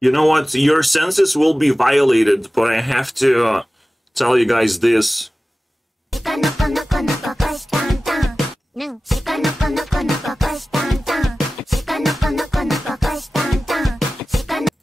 You know what? Your senses will be violated, but I have to uh, tell you guys this.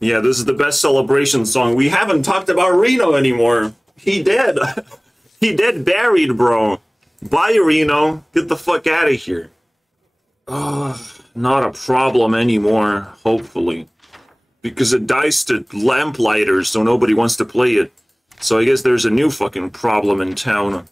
Yeah, this is the best celebration song. We haven't talked about Reno anymore. He dead. he dead buried, bro. Bye, Reno. Get the fuck out of here. Oh, not a problem anymore, hopefully. Because it dies to lamplighters, so nobody wants to play it. So I guess there's a new fucking problem in town.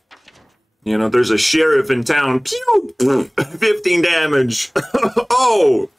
You know, there's a sheriff in town. Pew! 15 damage. oh!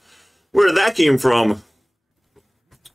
Where that came from?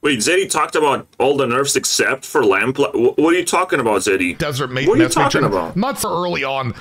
Wait, Zeddy talked about all the nerfs except for lamp. What are you talking about, Zeddy? Desert mate. What are you talking about? Not for early on.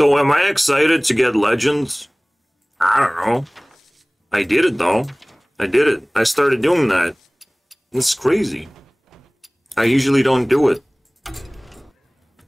So, am I excited to get legends? I don't know. I did it though. I did it. I started doing that. It's crazy. I usually don't do it.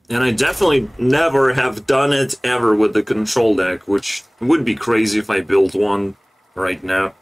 And I definitely never have done it ever with the control deck, which would be crazy if I built one right now.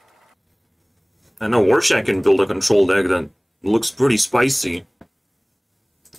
I know Warshak can build a control deck that looks pretty spicy.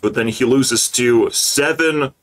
But then he loses to seven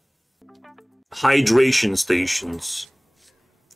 hydration stations.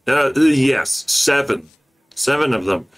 Uh, yes, seven. Seven of them.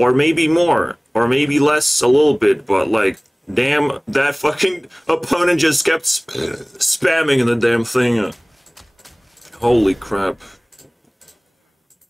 Or maybe more. Or maybe less a little bit, but like, damn, that fucking opponent just kept sp spamming in the damn thing. Holy crap.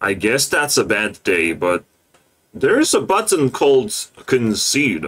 I guess that's a bad day, but there's a button called concede.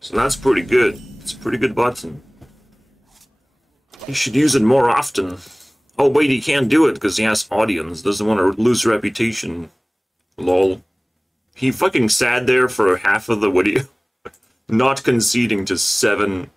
So that's pretty good. It's a pretty good button. You should use it more often. Oh wait, he can't do it because he has audience. Doesn't want to lose reputation. Lol. He fucking sat there for half of the video. Not conceding to seven...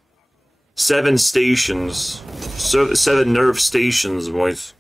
Seven stations. So, seven nerve stations, boys.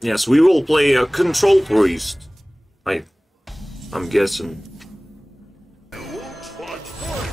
Yes, we will play a control priest. I... I'm guessing.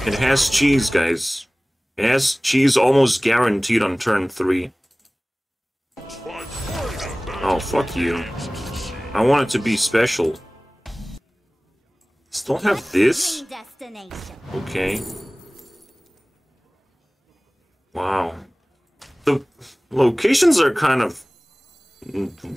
It has cheese, guys. It has cheese almost guaranteed on turn 3. Oh, fuck you. I want it to be special. Still have this? Okay. Wow. The locations are kind of...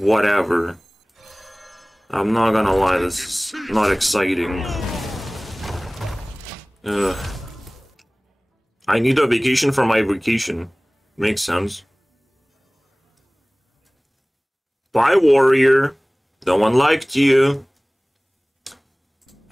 whatever. I'm not gonna lie, this is not exciting. Ugh. I need a vacation for my vacation. Makes sense. Bye, warrior. No one liked you.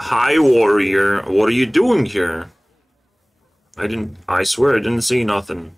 Hi, warrior. What are you doing here? I didn't... I swear I didn't see nothing.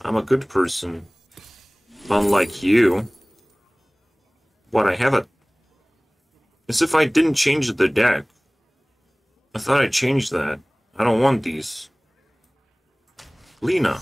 I'm a good person. Unlike you. What, I have a... As if I didn't change the deck. I thought I changed that. I don't want these. Lena.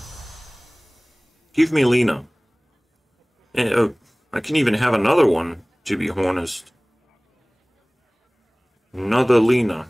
Give me Lina. Uh, I can even have another one, to be honest. Another Lina.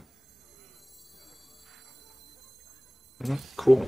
Mm, cool.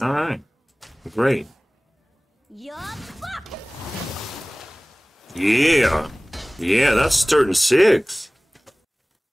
Alright. Great. Yeah. Yeah, that's turn six.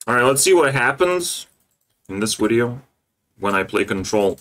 Alright, let's see what happens in this video when I play Control.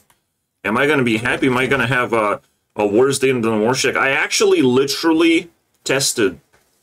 Am I going to be happy? Am I going to have a, a worse day than Warshak? I actually literally tested.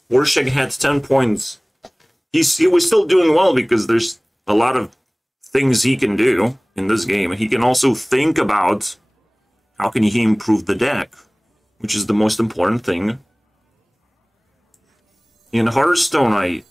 Warshak had 10 points. He's, he was still doing well because there's a lot of things he can do in this game. He can also think about how can he improve the deck, which is the most important thing. In Hearthstone, I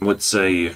would say,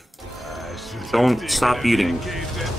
don't stop eating.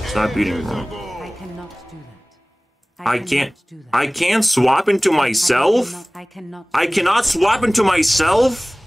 Stop eating, bro. I can't. I can't swap into myself. I cannot. I cannot swap into myself.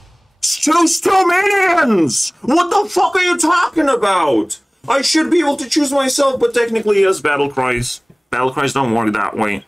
Choose two minions. What the fuck are you talking about? I should be able to choose myself, but technically, yes, battle cries. Battle cries don't work that way.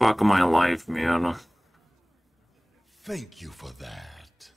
Fuck my life, man. Thank you for that.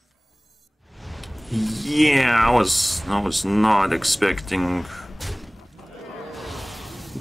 Yeah, I was. I was not expecting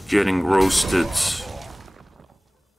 getting roasted.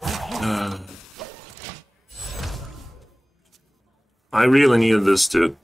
Uh, I really needed this to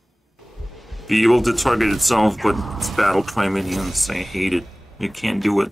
be able to target itself, but it's battle cry minions. I hate it. You can't do it.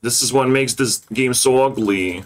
This is what makes this game so ugly.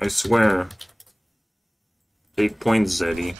I swear. Take points, Zeddy.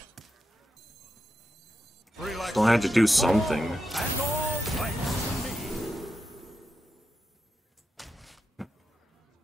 I had to do something.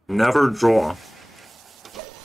Never draw.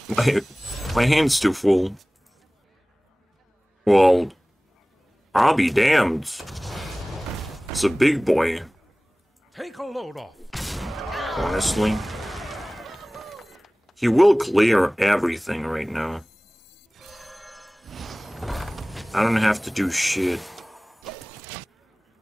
My, hand's too full. Well, I'll be damned. It's a big boy. Take a load off. Honestly. He will clear everything right now. I don't have to do shit.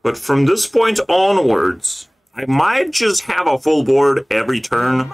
But from this point onwards, I might just have a full board every turn.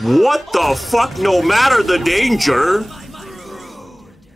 What the fuck? No matter the danger.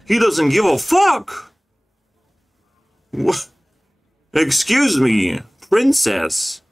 He doesn't give a fuck. What? Excuse me, princess.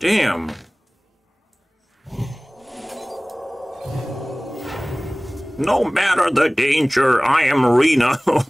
Damn. No matter the danger, I am Reno.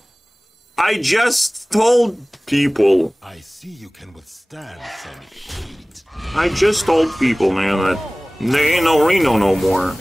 I just told people. I see you can withstand some heat. I just told people, man, that they ain't no Reno no more.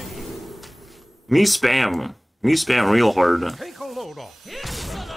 Me spam. Me spam real hard. Take a load off.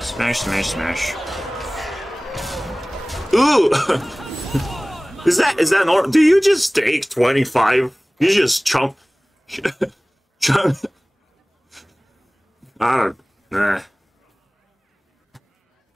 Smash, smash, smash. Ooh! is that, is that normal? Do you just take 25? You just chump. chump. I don't, nah.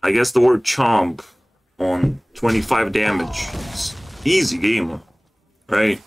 I guess the word chomp on 25 damage. It's easy game, right?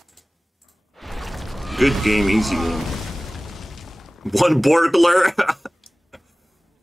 Good game, easy game. One burglar?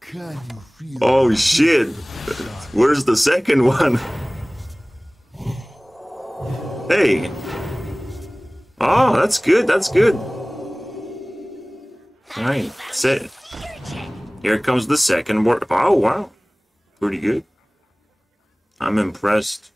Can you feel oh shit. Where's the second one? Hey. Oh, that's good, that's good. Alright, set. Here comes the second word. Oh, wow. Pretty good. I'm impressed.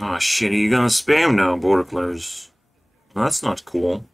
Oh shit, are you gonna spam now, border clears? Well, that's not cool.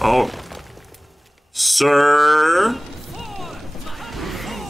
Oh. Sir?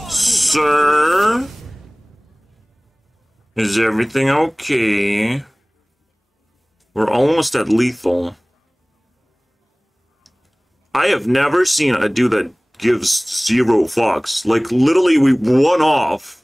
Sir? Is everything okay? We're almost at lethal. I have never seen a dude that gives zero fucks. Like, literally, we one off.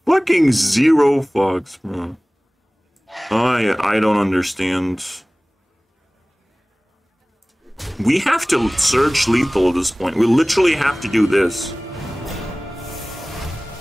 Fucking zero fucks, bro. I I don't understand. We have to search lethal at this point. We literally have to do this.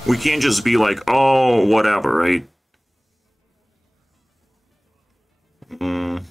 We can't just be like, oh, whatever, right? Mm.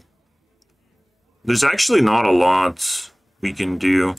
There's actually not a lot we can do.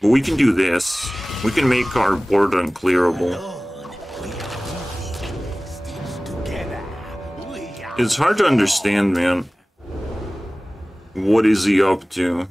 But we can do this. We can make our board unclearable. It's hard to understand, man. What is he up to?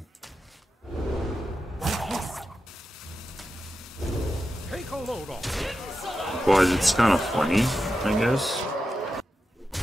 Take a load off. But it's kind of funny, I guess.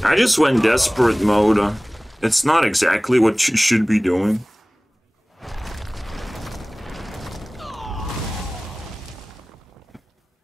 I just went desperate mode. Uh, it's not exactly what you should be doing.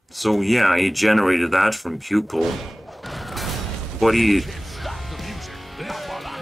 So yeah, he generated that from Pupil. But he...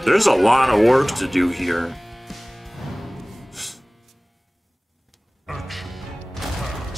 There's a lot of work to do here.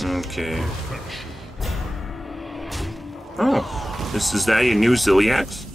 Okay. Oh, this is that your new Ziliax?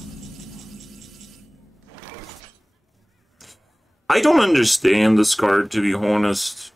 I don't understand this card, to be honest.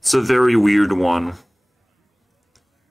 It's a very weird one.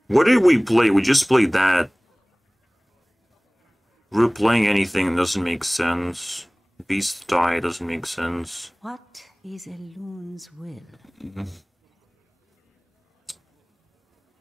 What did we play? We just played that. Replaying anything doesn't make sense. Beast die doesn't make sense. What is a loon's will?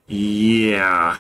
Yeah.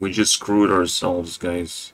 We just screwed ourselves, guys.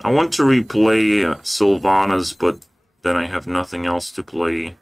I want to replay uh, Sylvanas, but then I have nothing else to play.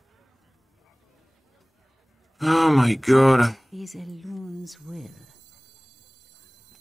Oh my god. Is Elun's will?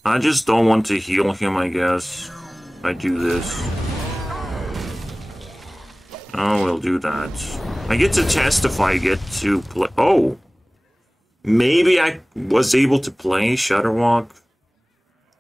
I just don't want to heal him, I guess. I do this. Oh, we'll do that. I get to test if I get to play. Oh! Maybe I was able to play Shutterwalk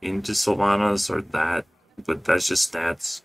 into Sylvanas or that, but that's just stats.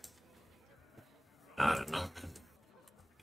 I don't know.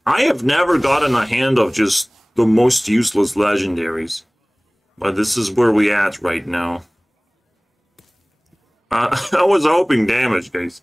I have never gotten a hand of just the most useless legendaries. But this is where we at right now. Uh, I was hoping damage, guys.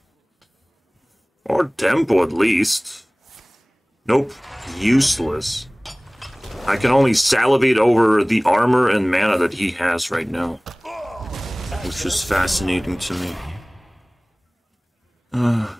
Or tempo at least. Nope. Useless. I can only salivate over the armor and mana that he has right now. Which is fascinating to me. Uh.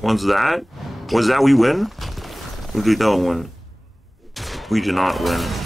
What's that? Was that we win? Or we don't win? We did not win.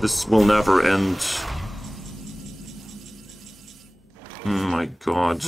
This will never end. Oh my god.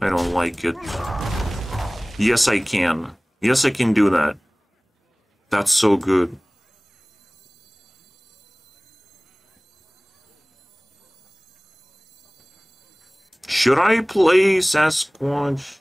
I don't like it. Yes, I can. Yes, I can do that. That's so good. Should I play Sasquatch?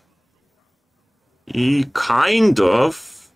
E kind of.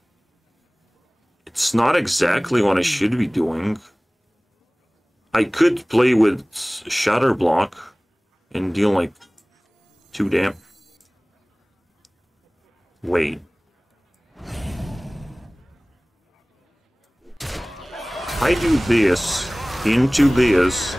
It's not exactly what I should be doing. I could play with Shatter Block and deal like two damn. Wait. I do this into this.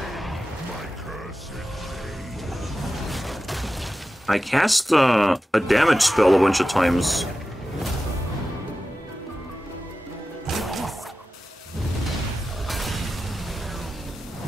I cast uh, a damage spell a bunch of times.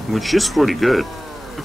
Which is pretty good.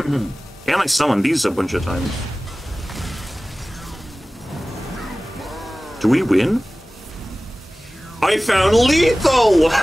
and I summon these a bunch of times. Do we win? I found lethal!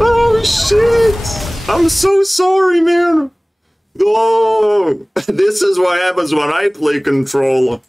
oh shit! I'm so sorry, man. Oh, this is what happens when I play control.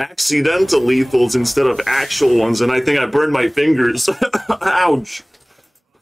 Accidental lethals instead of actual ones, and I think I burned my fingers. Ouch!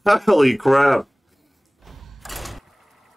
Holy crap!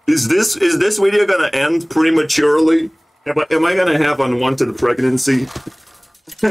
Is this is this video gonna end prematurely? Am I, am I gonna have unwanted pregnancy?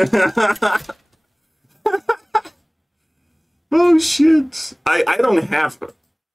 oh shit! I I don't have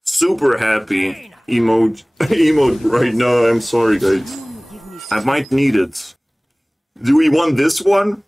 super happy emoji emoji right now. I'm sorry, guys. I might need it. Do we want this one?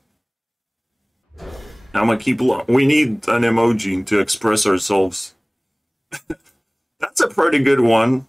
I'm gonna keep. We need an emoji to express ourselves. That's a pretty good one.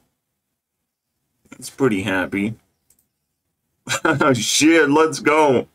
It's pretty happy. Shit, let's go.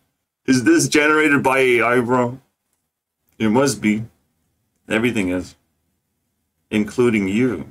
Is this generated by AI, bro? It must be. Everything is. Including you.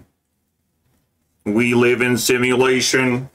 We live in simulation.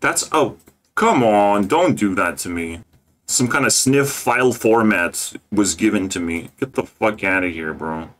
That's oh come on, don't do that to me. Some kind of sniff file format was given to me. Get the fuck out of here, bro.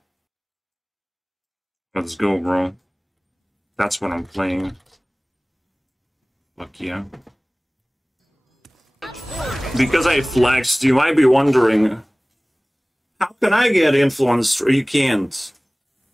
Let's go, bro. That's what I'm playing. Fuck yeah. Because I flexed, you might be wondering, how can I get influenced? You can't.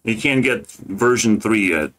You can't get version 3 yet.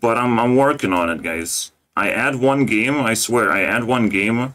But I'm, I'm working on it, guys. I add one game, I swear, I add one game.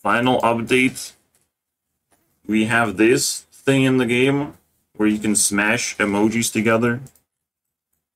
Final update. We have this thing in the game where you can smash emojis together.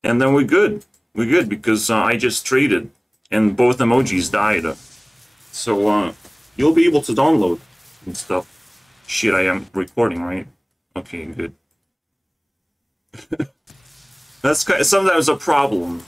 And then we're good. We're good because uh, I just traded and both emojis died. So uh, you'll be able to download and stuff. Shit, I am recording, right? Okay, good. That's sometimes a problem.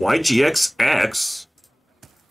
YGXX?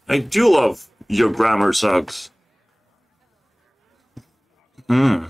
I do love your grammar sucks. Hmm.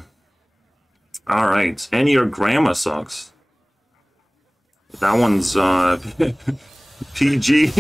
Alright, and your grammar sucks. That one's, uh, PG.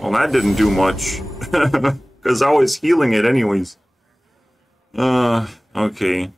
Well, that didn't do much. Because I was healing it anyways. Uh, okay.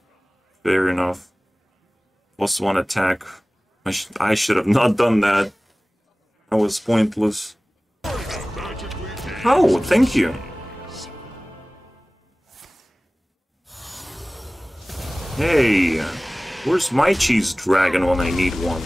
Fair enough. Plus one attack. I, sh I should have not done that. That was pointless. Oh, thank you. Hey, where's my cheese dragon when I need one?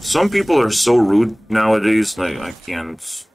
Some people are so rude nowadays, like, I can't...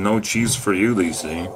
No cheese for you, they say.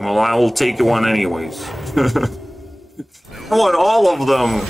Well, I will take one anyways. I want all of them!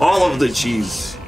All of the cheese.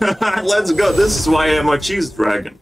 Let's go. This is why I have my cheese dragon.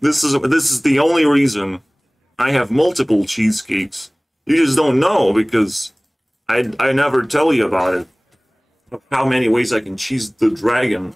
This is this is the only reason I have multiple cheesecakes. You just don't know because I I never tell you about it. Of how many ways I can cheese the dragon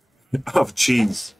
of cheese.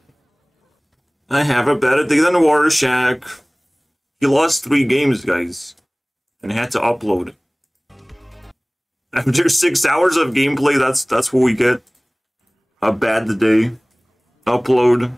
I have a better day than Warshak. He lost three games, guys, and had to upload. After six hours of gameplay, that's that's what we get. A bad day. Upload.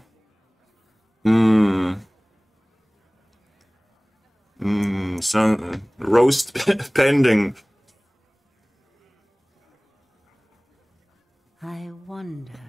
Hmm. Hmm. Some roast pending. I wonder.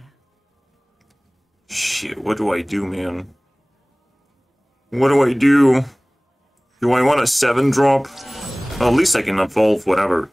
Shit, what do I do, man? What do I do? Do I want a 7 drop? Well, at least I can evolve whatever.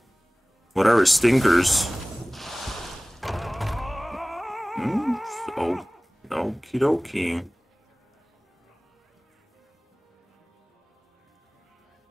Whatever stinkers. Hmm? Oh, okie dokie.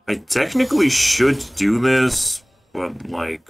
I technically should do this, but like...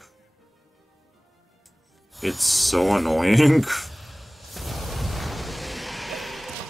It's so annoying.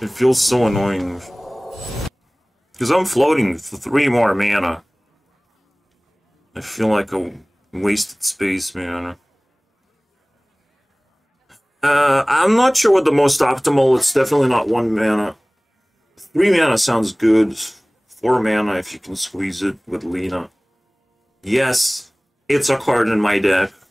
It feels so annoying. Because I'm floating for three more mana. I feel like a wasted space, man. Uh, I'm not sure what the most optimal, it's definitely not one mana. Three mana sounds good. Four mana if you can squeeze it with Lena. Yes, it's a card in my deck.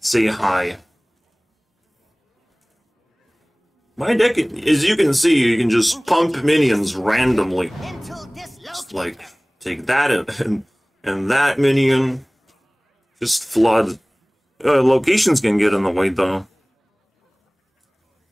Say hi. My deck, as you can see, you can just pump minions randomly. Just like, take that and, and, that minion. Just flood. Uh, locations can get in the way, though.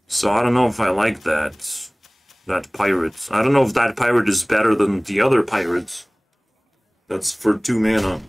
So I don't know if I like that. That pirate. I don't know if that pirate is better than the other pirates. That's for two mana.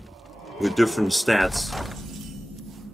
With different stats.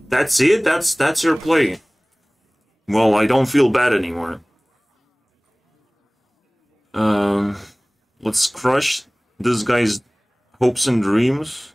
That's it? That's, that's your play. Well, I don't feel bad anymore. Um, let's crush this guy's hopes and dreams.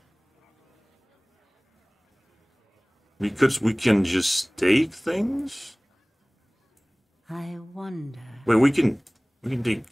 Because we can just take things? I wonder. Wait, we can... We can take...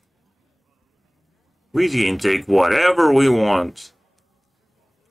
We can take whatever we want.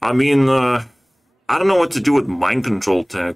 I mean, uh... I don't know what to do with mind control tech.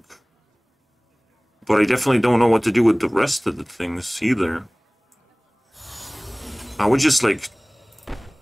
But I definitely don't know what to do with the rest of the things either. I would just, like,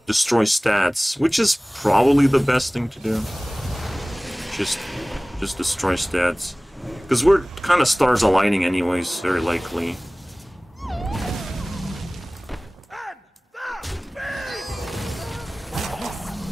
destroy stats, which is probably the best thing to do. Just, just destroy stats. Because we're kind of stars aligning anyways, very likely.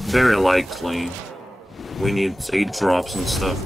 Very likely. We need 8 drops and stuff.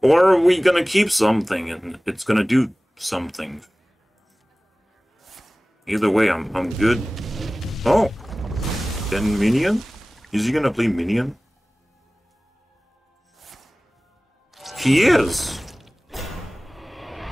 Or are we gonna keep something and it's gonna do something? Either way, I'm, I'm good. Oh! Then Minion? Is he gonna play Minion? He is!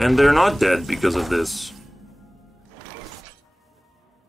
And they're not dead because of this.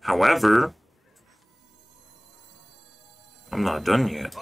However... I'm not done yet.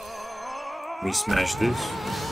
We smash this.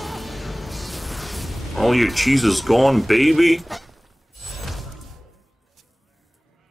All your cheese is gone, baby.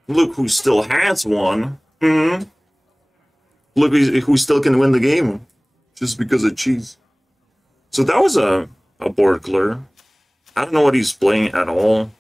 Look who still has one. Mm hmm. Look who still can win the game. Just because of cheese. So that was a, a Borkler. I don't know what he's playing at all.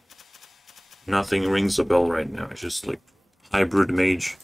Nothing rings a bell right now. It's just like hybrid mage.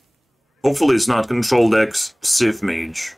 Hopefully it's not Control X Sif Mage.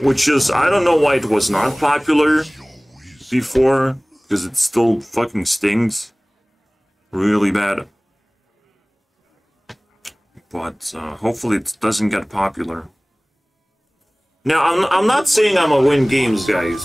Which is, I don't know why it was not popular before, because it still fucking stings really bad. But uh, hopefully it doesn't get popular. Now, I'm, I'm not saying I'm a win games, guys.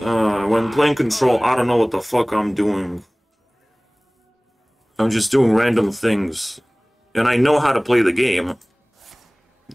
Uh, when playing Control, I don't know what the fuck I'm doing. I'm just doing random things. And I know how to play the game.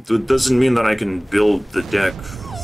It doesn't mean that I can build the deck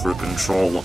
for control.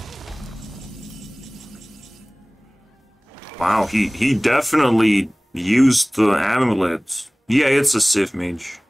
Wow, he, he definitely used the amulet. Yeah, it's a Sif Mage.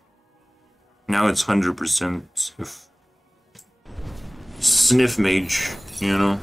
Now it's 100% Sif. Sniff Mage, you know?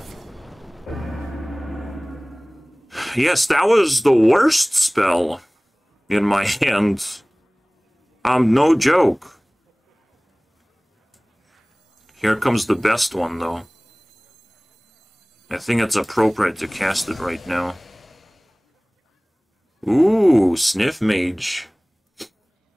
Yes, that was the worst spell in my hand. Um, no joke. Here comes the best one, though. I think it's appropriate to cast it right now. Ooh, Sniff Mage.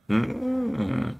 Hmm.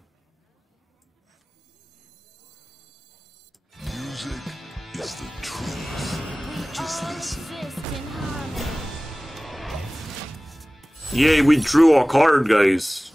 Music is the truth. Just listen. Yay, we drew a card, guys.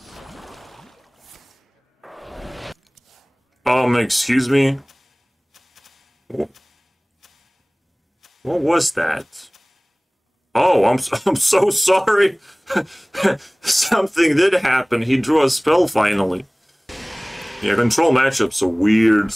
Um, excuse me? What was that? Oh, I'm, I'm so sorry. Something did happen. He drew a spell finally. Yeah, control matchups are weird.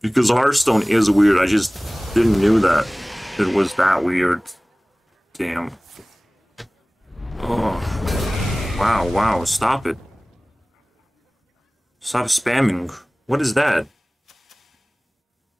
Because Hearthstone is weird. I just didn't knew that. It was that weird. Damn. Oh. Wow, wow, stop it. Stop spamming. What is that?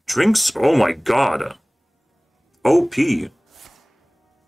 Drinks? Oh my god. OP.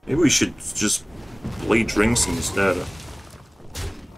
Maybe we should just play drinks instead.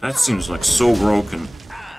That seems like so broken.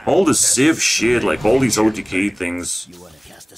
All the Civ shit, like all these OTK things,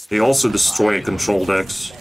they also destroy control decks.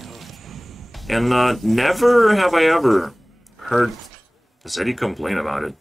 And uh, never have I ever heard Eddie complain about it?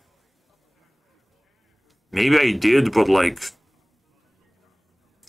Maybe I did, but like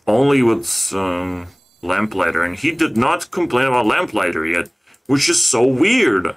only with um, Lamplighter, and he did not complain about Lamplighter yet, which is so weird.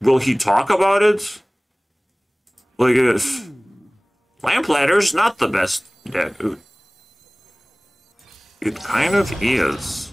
Will he talk about it? Like, uh, if Lamplighter's not the best deck. It kind of is.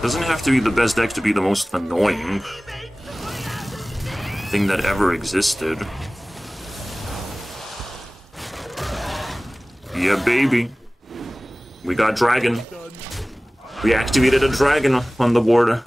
Doesn't have to be the best deck to be the most annoying thing that ever existed. Yeah, baby. We got dragon. We activated a dragon on the board.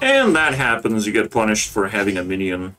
And that happens, you get punished for having a minion.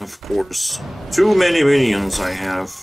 Of course. Too many minions I have.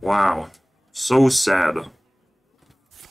Wow. So sad.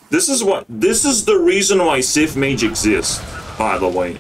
This is what this is the reason why Sif Mage exists, by the way.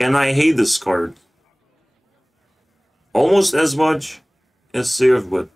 And I hate this card. Almost as much as Sif, but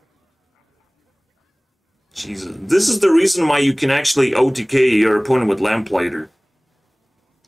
Jesus. This is the reason why you can actually OTK your opponent with Lamplighter.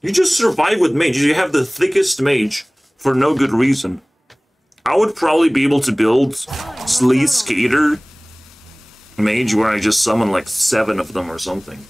You just survive with mage. You have the thickest mage for no good reason. I would probably be able to build Sleaze Skater mage where I just summon like seven of them or something.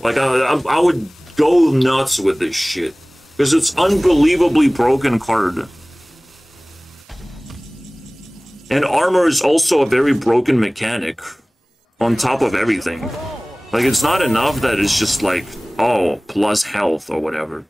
Like I, I, I would go nuts with this shit because it's unbelievably broken card. And armor is also a very broken mechanic on top of everything. Like it's not enough that it's just like oh plus health or whatever.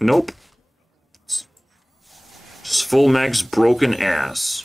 Nope. Just full max broken ass.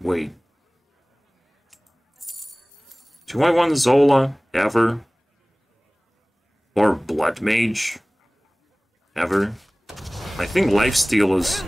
Wait. Do I want Zola ever? Or Blood Mage? Ever? I think Lifesteal is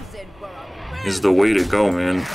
is the way to go, man.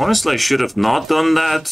Honestly, I should have not done that.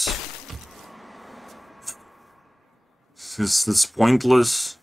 It's, it's pointless.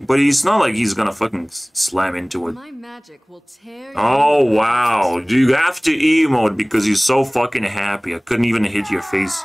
But he's not like he's gonna fucking slam into it. My magic will tear. Oh wow, do you have to emote because you're so fucking happy? I couldn't even hit your face.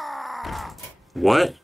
What?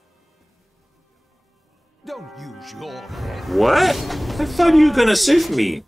Don't use your head. What? I thought you were gonna sniff me.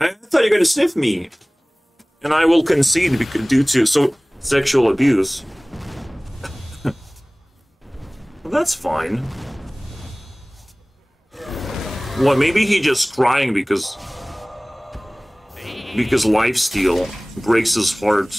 I thought you were gonna sniff me. And I will concede because due to so sexual abuse. well, that's fine. What, maybe he just crying because because lifesteal breaks his heart.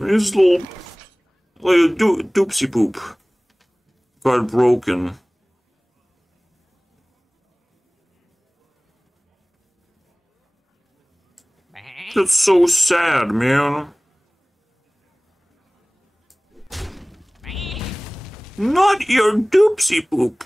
His little, little do, doopsie poop got broken. That's so sad, man. Not your doopsie poop.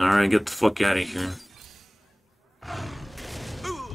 Alright, get the fuck out of here.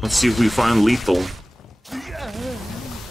Let's see if we find lethal.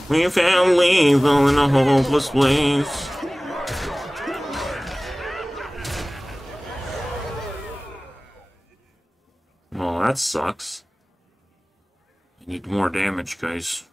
We found lethal in a hopeless place. Well, that sucks. Need more damage, guys.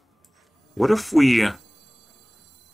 What if we uh,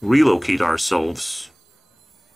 relocate ourselves?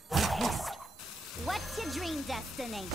What's your dream destination?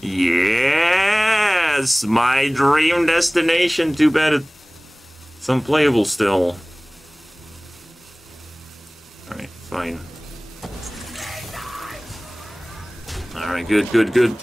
Yes! My dream destination. Too bad it's unplayable still. Alright, fine. Alright, good, good, good.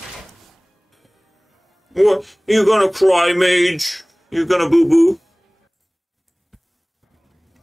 What? You gonna cry, mage? You gonna boo-boo?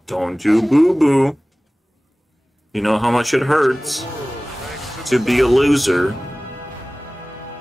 Don't you boo-boo. You know how much it hurts to be a loser.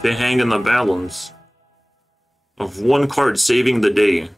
To hang in the balance of one card saving the day.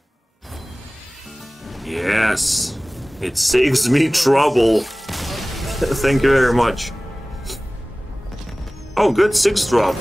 Yes. It saves me trouble. Thank you very much. Oh, good six drop.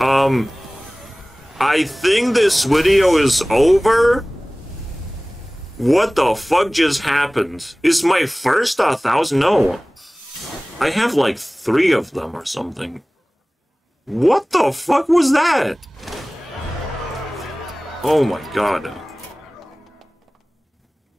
Um, I think this video is over. What the fuck just happened? Is my first a thousand? No. I have like three of them or something. What the fuck was that? Oh my god.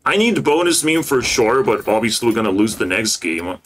I need bonus meme for sure, but obviously we're gonna lose the next game.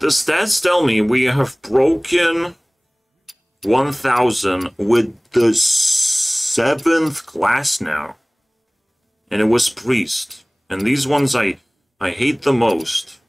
The stats tell me we have broken 1000 with the seventh class now. And it was priest. And these ones I I hate the most.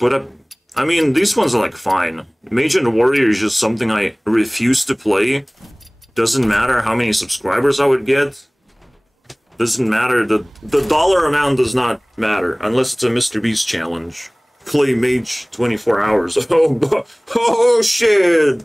But uh, I mean, these ones are like fine. Mage and Warrior is just something I refuse to play. Doesn't matter how many subscribers I would get. Doesn't matter. The the dollar amount does not matter unless it's a Mr. Beast challenge. Play Mage 24 hours. Oh, oh shit!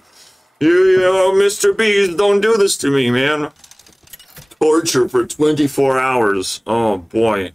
You, you know, Mr. Beast, don't do this to me, man. Torture for 24 hours. Oh boy.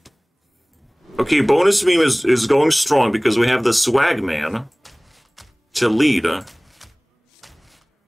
Okay, bonus meme is, is going strong because we have the swag man to lead.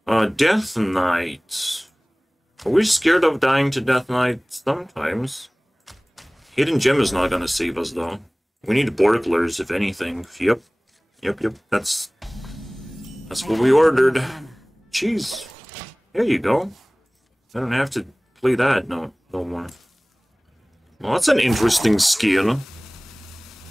Uh, Death Knight. Are we scared of dying to Death Knight? Sometimes. Hidden Gem is not gonna save us, though. We need Borklers, if anything. Yep. Yep, yep. That's... That's what we ordered. Jeez. There you go. I don't have to play that no, no more. Well, that's an interesting skill.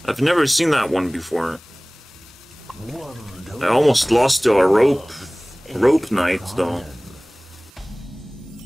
I've never seen that one before. I almost lost to a rope, rope knight though.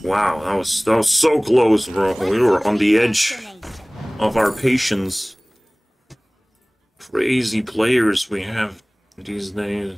Wow, that was that was so close, bro. We were on the edge of our patience. Crazy players we have these days.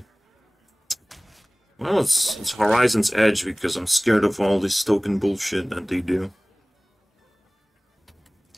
Well, it's it's Horizon's Edge because I'm scared of all this token bullshit that they do.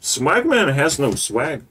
Swagman has no swag.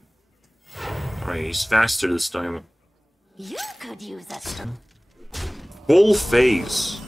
Alright, he's faster this time. You could use str- Full phase.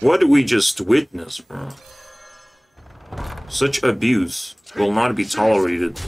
What did we just witness, bro? Such abuse will not be tolerated.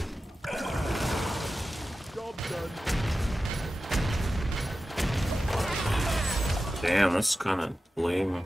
Damn, that's kind of lame.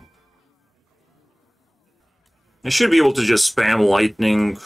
I should be able to just spam lightning,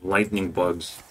lightning bugs.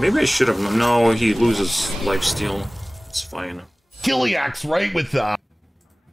Maybe I should have. No, he loses lifesteal. It's fine. Kiliak's right with uh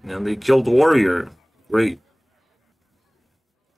And they killed the warrior. Great.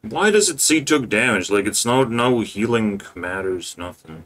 Why does it say took damage? Like it's no no healing matters, nothing.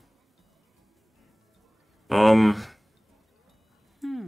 Um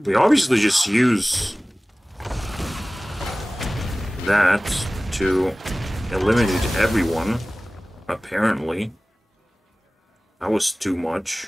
we obviously just use that to eliminate everyone, apparently. That was too much.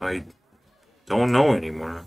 I don't know anymore.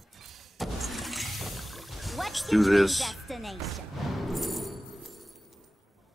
What's do this.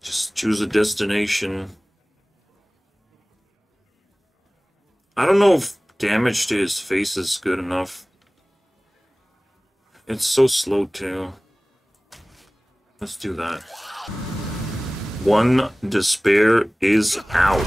Just choose a destination. I don't know if damage to his face is good enough. it's so slow too. Let's do that. One despair is out.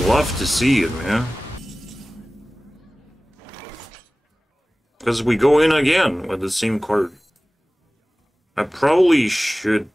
Love to see it, man. Because we go in again with the same card. I probably should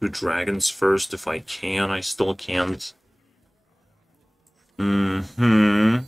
do dragons first if I can. I still can't. Mm-hmm.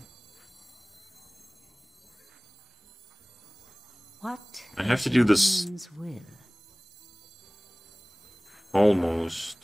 What I have to do this? Almost.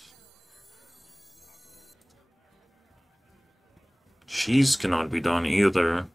Cheese cannot be done either.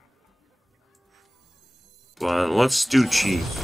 But let's do cheese.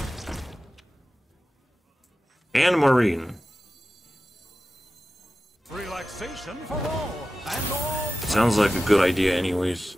And marine. Relaxation for all and all. Sounds like a good idea anyways.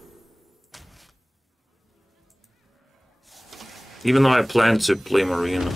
Even though I plan to play Marine.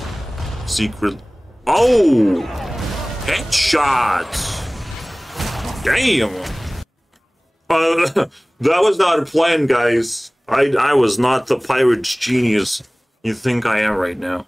Secret. Oh! Headshot! Damn! Uh, that was not a plan, guys. I, I was not the pirate's genius you think I am right now.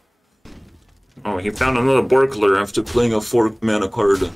Oh, he found another Borkler after playing a 4 mana card.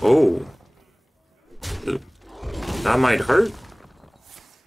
Oh. That might hurt.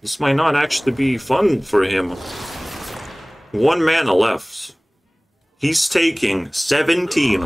This might not actually be fun for him. One mana left. He's taking 17.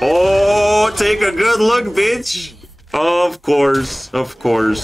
Oh, take a good look, bitch. Of course, of course.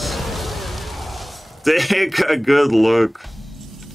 Take a good look.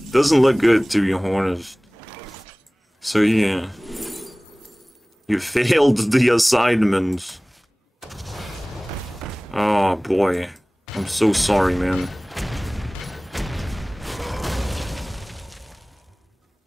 Doesn't look good, to be honest. So, yeah. You failed the assignment. Oh boy. I'm so sorry, man.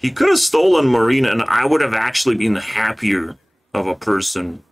He could have stolen Marina and I would have actually been happier of a person.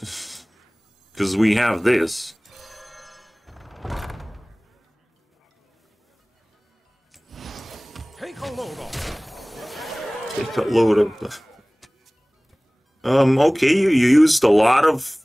Because we have this. Take a load off. Take a load of... Um, okay, you, you used a lot of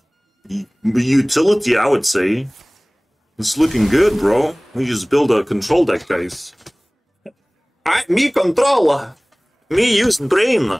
utility, I would say. It's looking good, bro. We just build a control deck, guys. I, me control. Me use brain.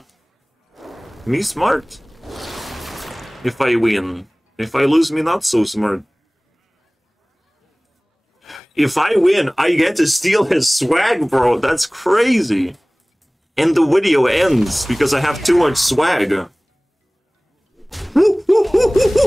Me smart. If I win. If I lose, me not so smart. If I win, I get to steal his swag, bro. That's crazy. And the video ends because I have too much swag.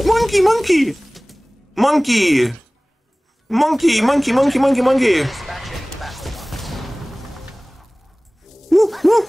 Monkey, monkey! Monkey! Monkey, monkey, monkey, monkey, monkey! Woo, woo.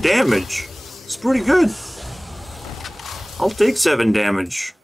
Damage. It's pretty good. I'll take seven damage.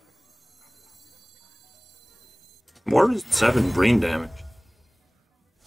More than seven brain damage.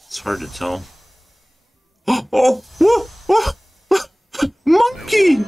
It's hard to tell. Oh, oh, oh, monkey!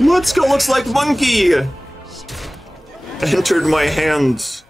Let's looks like monkey! Entered my hands.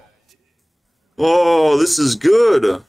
Oh, this is good.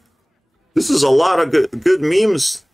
This is a lot of good, good memes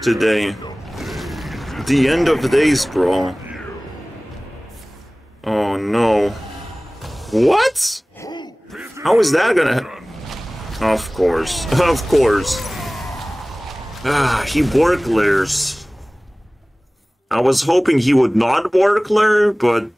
today. The end of days, bro. Oh no. What? How is that gonna... Of course. Of course. Ah, he Borklers. I was hoping he would not Borkler, but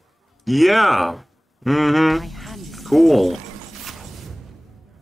yeah. Mm-hmm. Cool.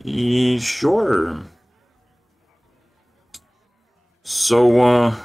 Ye- sure. So, uh...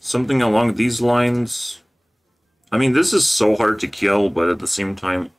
Something along these lines. I mean, this is so hard to kill, but at the same time...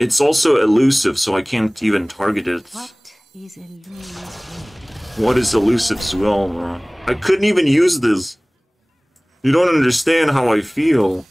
It's also elusive, so I can't even target it. What is illusion? What is Elusive's will? I couldn't even use this. You don't understand how I feel.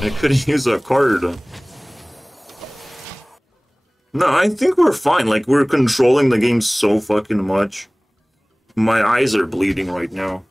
I couldn't use a card. No, I think we're fine. Like, we're controlling the game so fucking much. My eyes are bleeding right now.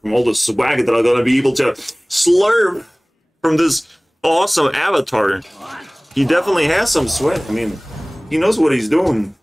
From all the swag that I'm gonna be able to slurp from this awesome avatar. He definitely has some sweat. I mean, he knows what he's doing.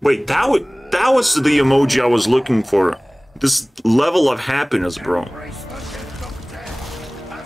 Wait, that was that was the emoji I was looking for. This level of happiness, bro.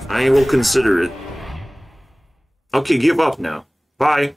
I will consider it. Okay, give up now. Bye.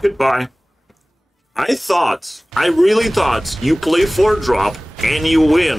Goodbye. I thought, I really thought you play 4 drop and you win.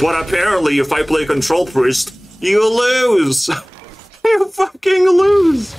But apparently, if I play Control Priest, you lose. you fucking lose.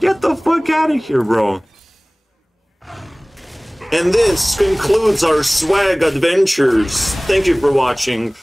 Get the fuck out of here, bro. And this concludes our swag adventures. Thank you for watching.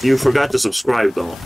You forgot to subscribe, though.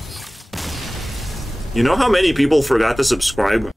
You know how many people forgot to subscribe?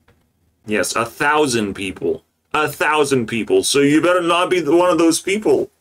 Yes, a thousand people. A thousand people. So you better not be one of those people.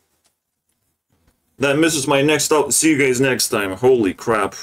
That misses my next up. See you guys next time. Holy crap.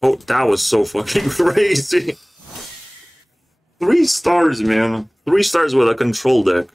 Oh, that was so fucking crazy. Three stars, man. Three stars with a control deck.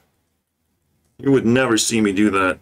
You would never see me do that.